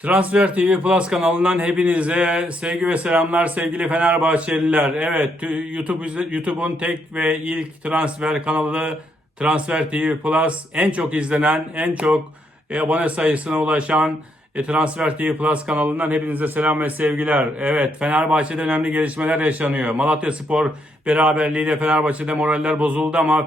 Transfer TV Plus kanalından hepinize sevgi ve selamlar sevgili Fenerbahçeliler. Evet YouTube YouTube'un tek ve ilk transfer kanalı Transfer TV Plus en çok izlenen, en çok e, abone sayısına ulaşan e, Transfer TV Plus kanalından hepinize selam ve sevgiler. Evet Fenerbahçe'de önemli gelişmeler yaşanıyor. Malatya Spor beraberliğiyle Fenerbahçe'de moraller bozuldu ama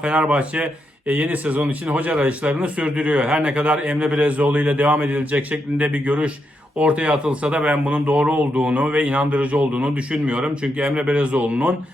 Fenerbahçe yeni sezon için hoca arayışlarını sürdürüyor. Her ne kadar Emre Belezoğlu ile devam edilecek şeklinde bir görüş ortaya atılsa da ben bunun doğru olduğunu ve inandırıcı olduğunu düşünmüyorum. Çünkü Emre Belezoğlu'nun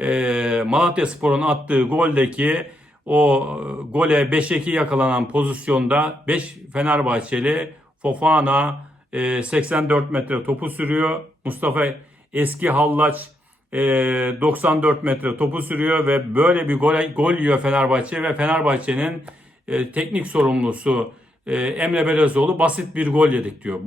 e, Malatya Spor'un attığı goldeki o e, gole 5-2 yakalanan pozisyonda 5 Fenerbahçeli Fofana e, 84 metre topu sürüyor. Mustafa Eski Hallaç e, 94 metre topu sürüyor ve böyle bir gol, gol yiyor Fenerbahçe ve Fenerbahçe'nin e, teknik sorumlusu e, Emre Belezoğlu basit bir gol yedik diyor.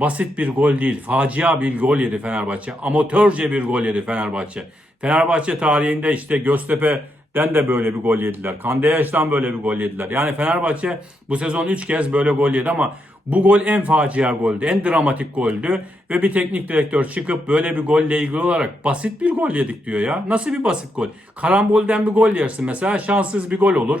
Basit bir gol değil, facia bir gol yedi Fenerbahçe. Amatörce bir gol yedi Fenerbahçe. Fenerbahçe tarihinde işte Göztepe'den de böyle bir gol yediler. Kandeyaş'tan böyle bir gol yediler. Yani Fenerbahçe bu sezon 3 kez böyle gol yedi ama bu gol en facia goldü, en dramatik goldü ve bir teknik direktör çıkıp böyle bir golle ilgili olarak basit bir gol yedik diyor ya. Nasıl bir basit gol? Karambolden bir gol yersin mesela şanssız bir gol olur.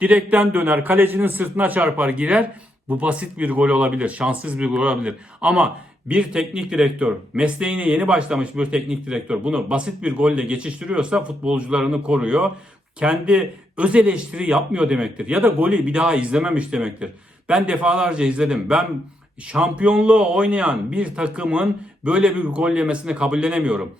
Direkten döner, kalecinin sırtına çarpar girer. Bu basit bir gol olabilir, şanssız bir gol olabilir. Ama bir teknik direktör, mesleğine yeni başlamış bir teknik direktör bunu basit bir golle geçiştiriyorsa futbolcularını koruyor. Kendi öz eleştiri yapmıyor demektir. Ya da golü bir daha izlememiş demektir. Ben defalarca izledim. Ben şampiyonluğu oynayan bir takımın böyle bir gol yemesini kabullenemiyorum.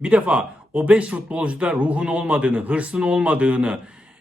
Bir defa o 5 futbolcuda ruhun olmadığını, hırsın olmadığını,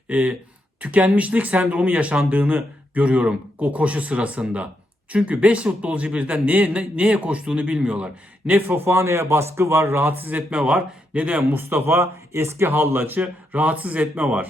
e, tükenmişlik sendromu yaşandığını görüyorum o koşu sırasında. Çünkü 5 futbolcu birden neye, ne, neye koştuğunu bilmiyorlar. Ne Fofana'ya baskı var, rahatsız etme var. Ne de Mustafa eski hallaçı rahatsız etme var.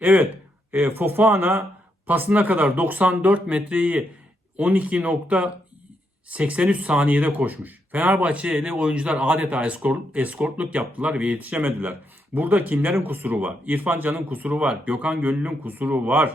Evet e, Fofana pasına kadar 94 metreyi 12.83 saniyede koşmuş. Fenerbahçeli oyuncular adeta eskort, eskortluk yaptılar ve yetişemediler. Burada kimlerin kusuru var? İrfan Can'ın kusuru var. Gökhan Gönül'ün kusuru var.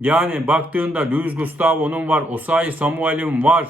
Yani baktığında Luis Gustavo'nun var. Osayi Samuel'in var.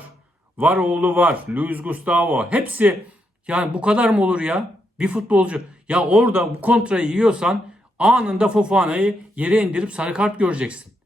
Var oğlu var. Luis Gustavo. Hepsi yani bu kadar mı olur ya? Bir futbolcu. Ya orada bu kontrayı yiyorsan anında Fofana'yı yere indirip sarı kart göreceksin.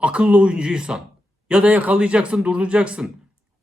Akıllı oyuncuysan. Ya da yakalayacaksın, durduracaksın.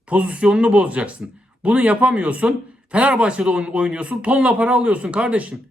Pozisyonunu bozacaksın. Bunu yapamıyorsun. Fenerbahçe'de oynuyorsun. Tonla para alıyorsun kardeşim.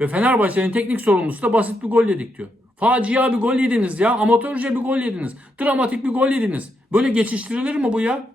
Ve Fenerbahçe'nin teknik sorumlusu da basit bir gol yedik diyor. Facia bir gol yediniz ya. Amatörce bir gol yediniz. Dramatik bir gol yediniz. Böyle geçiştirilir mi bu ya?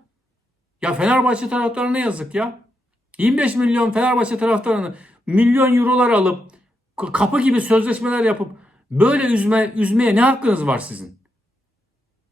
Ya Fenerbahçe taraftarına yazık ya. 25 milyon Fenerbahçe taraftarını milyon eurolar alıp kapı gibi sözleşmeler yapıp böyle üzme, üzmeye ne hakkınız var sizin?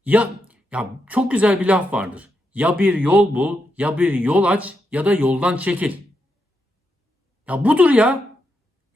Ya ya çok güzel bir laf vardır. Ya bir yol bul, ya bir yol aç ya da yoldan çekil. Ya budur ya.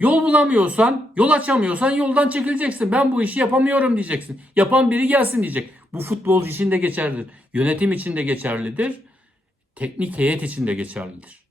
Yol bulamıyorsan, yol açamıyorsan yoldan çekileceksin. Ben bu işi yapamıyorum diyeceksin. Yapan biri gelsin diyecek. Bu futbolcu için de geçerlidir. Yönetim için de geçerlidir. Teknik heyet için de geçerlidir.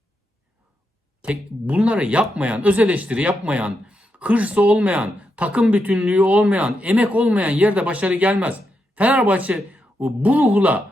Tek, bunları yapmayan, öz eleştiri yapmayan, hırsı olmayan, takım bütünlüğü olmayan, emek olmayan yerde başarı gelmez. Fenerbahçe bu ruhla,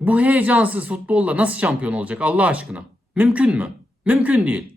bu heyecansız futbolla nasıl şampiyon olacak Allah aşkına? Mümkün mü? Mümkün değil.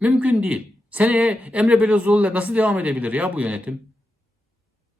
Mümkün değil. Seneye Emre Belözoğlu'yla nasıl devam edebilir ya bu yönetim?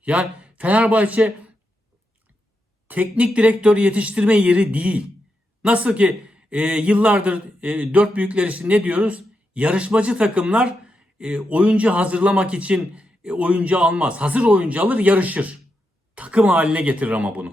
Yani Fenerbahçe teknik direktör yetiştirme yeri değil. Nasıl ki e, yıllardır e, dört büyükler için ne diyoruz? Yarışmacı takımlar e, oyuncu hazırlamak için e, oyuncu almaz. Hazır oyuncu alır yarışır. Takım haline getirir ama bunu.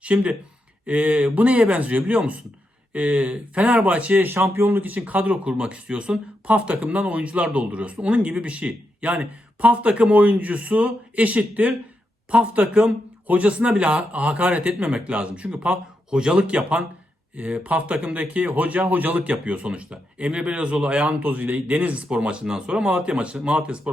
Şimdi e, bu neye benziyor biliyor musun? E, Fenerbahçe'ye şampiyonluk için kadro kurmak istiyorsun. PAF takımdan oyuncular dolduruyorsun. Onun gibi bir şey. Yani PAF takım oyuncusu eşittir. PAF takım hocasına bile hakaret etmemek lazım. Çünkü PAF hocalık yapan e, PAF takımdaki hoca hocalık yapıyor sonuçta. Emre Belezoğlu ayağının tozuyla Denizli Spor maçından sonra Malatya maçı Malatya Spor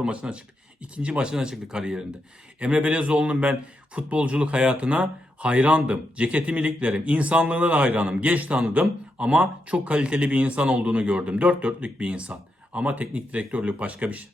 maçına çıktı. İkinci maçına çıktı kariyerinde. Emre Belezoğlu'nun ben futbolculuk hayatına hayrandım. Ceketimi iliklerim. insanlığına da hayranım. Geç tanıdım ama çok kaliteli bir insan olduğunu gördüm. Dört dörtlük bir insan. Ama teknik direktörlük başka bir şey.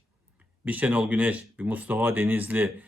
Bir Şenol Güneş, bir Mustafa Denizli,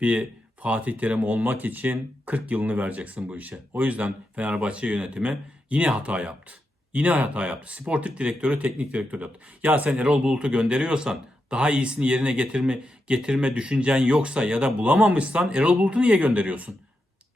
bir Fatih Terim olmak için 40 yılını vereceksin bu işe. O yüzden Fenerbahçe yönetimi yine hata yaptı. Yine hata yaptı. Sportif direktörü teknik direktör yaptı. Ya sen Erol Bulut'u gönderiyorsan daha iyisini yerine getirme getirme düşüncen yoksa ya da bulamamışsan Erol Bulut'u niye gönderiyorsun?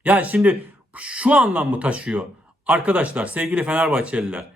Ya şimdi şu anlam mı taşıyor? Arkadaşlar, sevgili Fenerbahçeliler.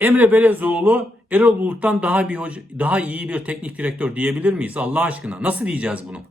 Emre Belezoğlu Erol Bulut'tan daha bir hoca, daha iyi bir teknik direktör diyebilir miyiz Allah aşkına? Nasıl diyeceğiz bunu?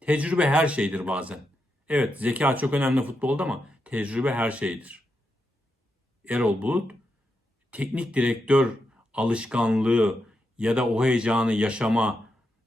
Tecrübe her şeydir bazen. Evet, zeka çok önemli futbolda ama tecrübe her şeydir. Erol Bulut teknik direktör alışkanlığı ya da o heyecanı yaşama,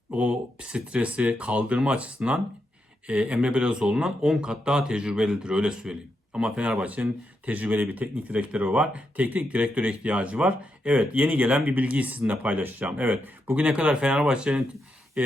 o stresi kaldırma açısından e, Emre Belezoğlu'ndan 10 kat daha tecrübelidir öyle söyleyeyim. Ama Fenerbahçe'nin tecrübeli bir teknik direktörü var. Teknik direktöre ihtiyacı var. Evet yeni gelen bir bilgiyi sizinle paylaşacağım. Evet bugüne kadar Fenerbahçe'nin e,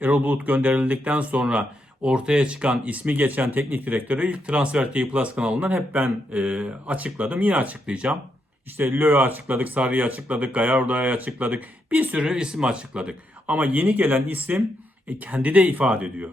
Erol Bulut gönderildikten sonra ortaya çıkan ismi geçen teknik direktörü ilk Transfer TV Plus kanalından hep ben e, açıkladım. Yine açıklayacağım. İşte Löw açıkladık, Sarri'yi açıkladık, Gallarda'yı açıkladık. Bir sürü isim açıkladık. Ama yeni gelen isim e, kendi de ifade ediyor.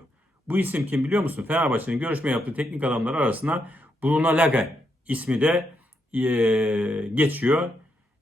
Bu isim kim biliyor musun? Fenerbahçe'nin görüşme yaptığı teknik adamlar arasında Bruno Lage ismi de e, geçiyor.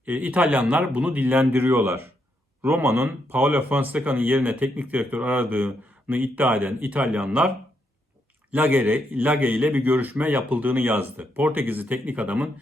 E, İtalyanlar bunu dillendiriyorlar. Roma'nın Paolo Fonseca'nın yerine teknik direktör aradığını iddia eden İtalyanlar Lage, Lage ile bir görüşme yapıldığını yazdı. Portekizli teknik adamın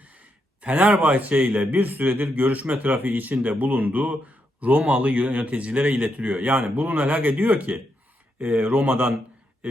Fenerbahçe ile bir süredir görüşme trafiği içinde bulunduğu Romalı yöneticilere iletiliyor. Yani Bruno Lage diyor ki e, Roma'dan e,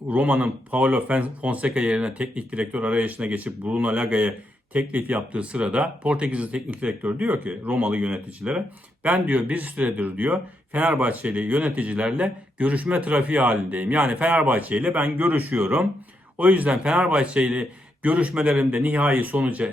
Roma'nın Paulo Fonseca yerine teknik direktör arayışına geçip Bruno Lage'ye teklif yaptığı sırada Portekizli teknik direktör diyor ki Romalı yöneticilere ben diyor bir süredir diyor Fenerbahçeli yöneticilerle görüşme trafiği halindeyim. Yani Fenerbahçe ile ben görüşüyorum. O yüzden Fenerbahçe ile görüşmelerimde nihai sonuca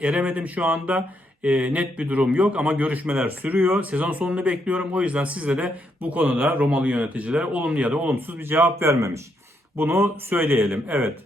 eremedim şu anda. E, net bir durum yok ama görüşmeler sürüyor. Sezon sonunu bekliyorum. O yüzden size de bu konuda Romalı yöneticiler olumlu ya da olumsuz bir cevap vermemiş. Bunu söyleyelim. Evet.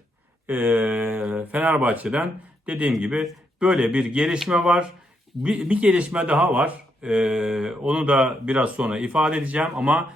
E, Fenerbahçe'den dediğim gibi böyle bir gelişme var. Bir, bir gelişme daha var. E, onu da biraz sonra ifade edeceğim ama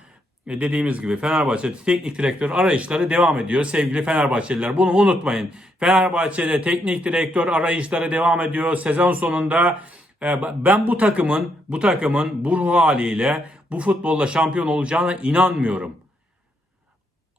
e, dediğimiz gibi Fenerbahçe teknik direktör arayışları devam ediyor sevgili Fenerbahçeliler. Bunu unutmayın. Fenerbahçe'de teknik direktör arayışları devam ediyor. Sezon sonunda e, ben bu takımın bu takımın bu ruh haliyle bu futbolla şampiyon olacağına inanmıyorum.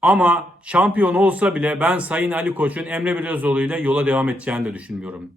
Ama şampiyon olsa bile ben Sayın Ali Koç'un Emre Belözoğlu ile yola devam edeceğini de düşünmüyorum.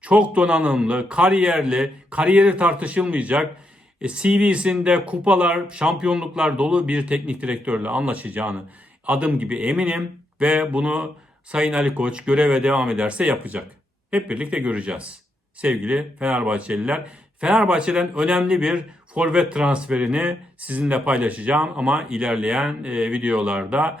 Çok donanımlı, kariyerli, kariyeri tartışılmayacak e, CV'sinde kupalar, şampiyonluklar dolu bir teknik direktörle anlaşacağını adım gibi eminim ve bunu Sayın Ali Koç göreve devam ederse yapacak. Hep birlikte göreceğiz. Sevgili Fenerbahçeliler, Fenerbahçe'den önemli bir forvet transferini sizinle paylaşacağım ama ilerleyen e, videolarda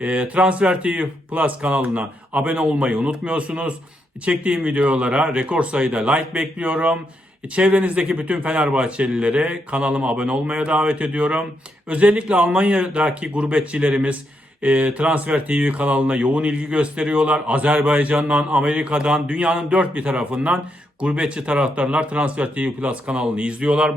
e, Transfer TV Plus kanalına abone olmayı unutmuyorsunuz. Çektiğim videolara rekor sayıda like bekliyorum. Çevrenizdeki bütün Fenerbahçelilere kanalıma abone olmaya davet ediyorum. Özellikle Almanya'daki gurbetçilerimiz e, Transfer TV kanalına yoğun ilgi gösteriyorlar. Azerbaycan'dan, Amerika'dan, dünyanın dört bir tarafından gurbetçi taraftarlar Transfer TV Plus kanalını izliyorlar.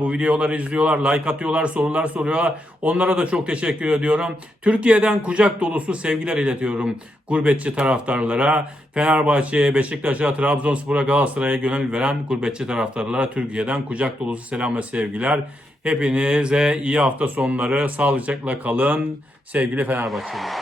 Bu videoları izliyorlar, like atıyorlar, sorular soruyorlar. Onlara da çok teşekkür ediyorum. Türkiye'den kucak dolusu sevgiler iletiyorum gurbetçi taraftarlara. Fenerbahçe'ye, Beşiktaş'a, Trabzonspor'a, Galatasaray'a gönül veren gurbetçi taraftarlara Türkiye'den kucak dolusu selam ve sevgiler. Hepinize iyi hafta sonları, sağlıcakla kalın sevgili Fenerbahçeliler.